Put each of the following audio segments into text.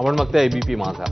आपण बघतोय एबीपी माझा.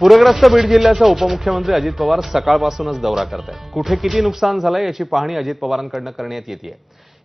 पूरग्रस्त बीड जिल्ह्याचा उपमुख्यमंत्री अजित पवार सकाळपासूनच दौरा करत आहेत कुठे किती नुकसान झालंय याची पाहणी अजित पवारांकडनं करण्यात येते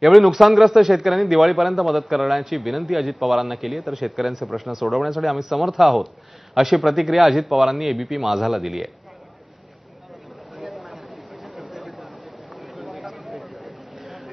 यावेळी नुकसानग्रस्त शेतकऱ्यांनी दिवाळीपर्यंत मदत करण्याची विनंती अजित पवारांना केली आहे तर शेतकऱ्यांचे प्रश्न सोडवण्यासाठी आम्ही समर्थ आहोत अशी प्रतिक्रिया अजित पवारांनी एबीपी माझाला दिली आहे.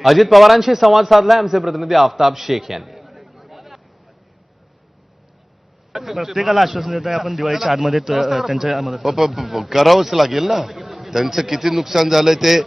अजित पवारांशी संवाद साधलाय आमचे प्रतिनिधी आफताब शेख यांनी. प्रत्येकाला आश्वासन देत आहे आपण दिवाळीच्या आतमध्ये त्यांच्या मदत प- करावंच लागेल ना. त्यांचं किती नुकसान झालंय ते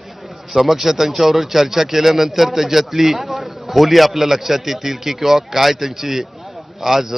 समक्ष त्यांच्याबरोबर चर्चा केल्यानंतर त्याच्यातली खोली आपल्या लक्षात येतील की किंवा काय त्यांची आज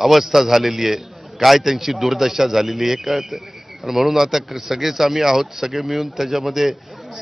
अवस्था झालेली आहे काय त्यांची दुर्दशा झालेली आहे कळतं आणि म्हणून आता सगळेच आम्ही आहोत सगळे मिळून त्याच्यामध्ये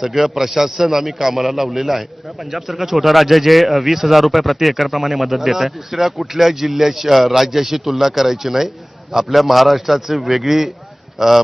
सगळं प्रशासन आम्ही कामाला लावलेलं आहे. पंजाब सरकार छोटं राज्य जे वीस हजार रुपये प्रति एकर प्रमाणे मदत देत आहे. दुसऱ्या कुठल्या जिल्ह्याशी राज्याशी तुलना करायची नाही. आपल्या महाराष्ट्राची वेगळी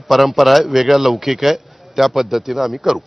परंपरा आहे वेगळा लौकिक आहे. त्या पद्धतीनं आम्ही करू.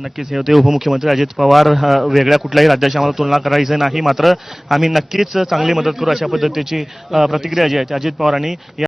नक्कीच हे होते उपमुख्यमंत्री अजित पवार वेगळ्या कुठल्याही राज्याशी आम्हाला तुलना करायची नाही. मात्र आम्ही नक्कीच चांगली मदत करू अशा पद्धतीची प्रतिक्रिया जी आहे अजित पवारांनी